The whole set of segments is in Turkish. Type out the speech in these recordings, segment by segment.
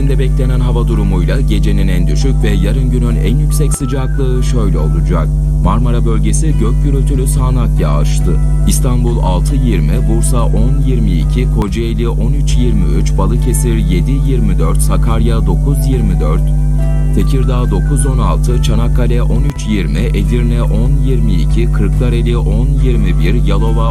bölgesinde beklenen hava durumuyla gecenin en düşük ve yarın günün en yüksek sıcaklığı şöyle olacak. Marmara bölgesi gök gürültülü sağanak yağışlı. İstanbul 6.20, Bursa 10.22, Kocaeli 13.23, Balıkesir 7.24, Sakarya 9.24, Tekirdağ 9.16, Çanakkale 13.20, Edirne 10.22, Kırklareli 10.21, Yalova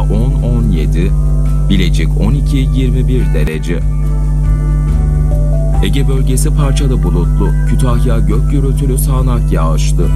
10.17, Bilecik 12.21 derece. Ege bölgesi parçalı bulutlu, Kütahya gök gürültülü sağanak yağışlı.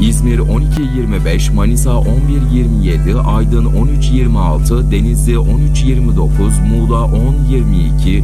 İzmir 12.25, Manisa 11.27, Aydın 13.26, Denizli 13.29, Muğla 10.22,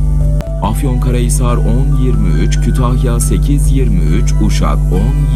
Afyonkarahisar 10.23, Kütahya 8.23, Uşak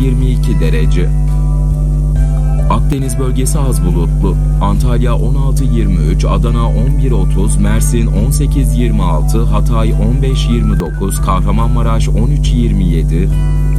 10.22 derece. Akdeniz bölgesi az bulutlu. Antalya 16.23, Adana 11.30, Mersin 18.26, Hatay 15.29, Kahramanmaraş 13.27,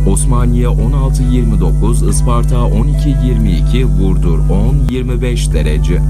Osmaniye 16.29, Isparta 12.22, Burdur 10.25 derece.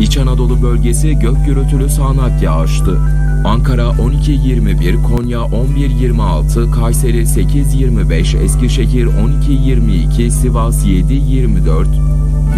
İç Anadolu bölgesi gök gürültülü sağanak yağışlı. Ankara 12.21, Konya 11.26, Kayseri 8.25, Eskişehir 12.22, Sivas 7.24,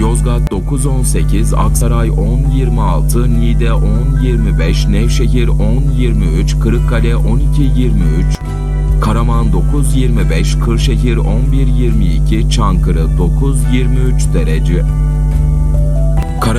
Yozgat 9.18, Aksaray 10.26, Niğde 10.25, Nevşehir 10.23, Kırıkkale 12.23, Karaman 9.25, Kırşehir 11.22, Çankırı 9.23 derece.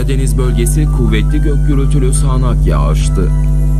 Karadeniz bölgesi kuvvetli gök gürültülü sağanak yağıştı.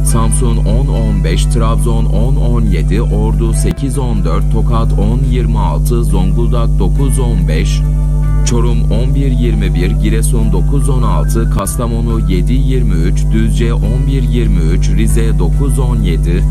Samsun 10-15, Trabzon 10-17, Ordu 8-14, Tokat 10-26, Zonguldak 9-15, Çorum 11-21, Giresun 9-16, Kastamonu 7-23, Düzce 11-23, Rize 9-17,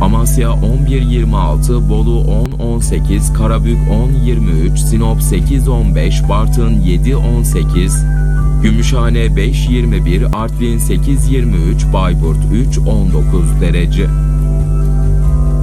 Amasya 11-26, Bolu 10-18, Karabük 10-23, Sinop 8-15, Bartın 7-18, Gümüşhane 5.21, Artvin 8.23, Bayburt 3.19 derece.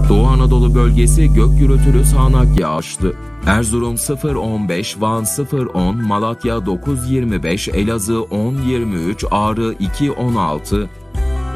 Doğu Anadolu bölgesi gök gürültülü sağanak yağışlı. Erzurum 0.15, Van 0.10, Malatya 9.25, Elazığ 10.23, Ağrı 2.16,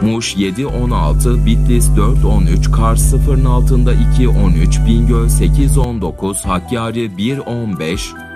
Muş 7.16, Bitlis 4.13, Kars 0'ın altında 2.13, Bingöl 8.19, Hakkari 1.15,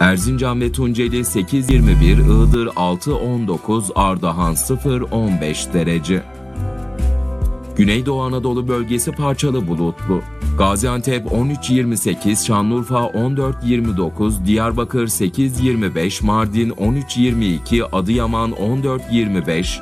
Erzincan ve Tunceli 8.21, Iğdır 6.19, Ardahan 0.15 derece. Güneydoğu Anadolu bölgesi parçalı bulutlu. Gaziantep 13.28, Şanlıurfa 14.29, Diyarbakır 8.25, Mardin 13.22, Adıyaman 14.25,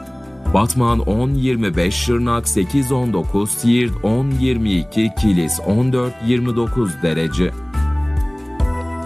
Batman 10.25, Şırnak 8.19, Siirt 10.22, Kilis 14.29 derece.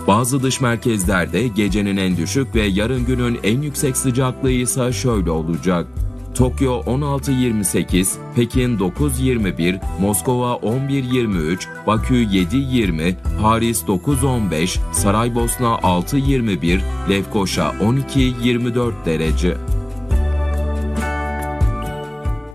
Bazı dış merkezlerde gecenin en düşük ve yarın günün en yüksek sıcaklığı ise şöyle olacak. Tokyo 16.28, Pekin 9.21, Moskova 11.23, Bakü 7.20, Paris 9.15, Saraybosna 6.21, Lefkoşa 12.24 derece.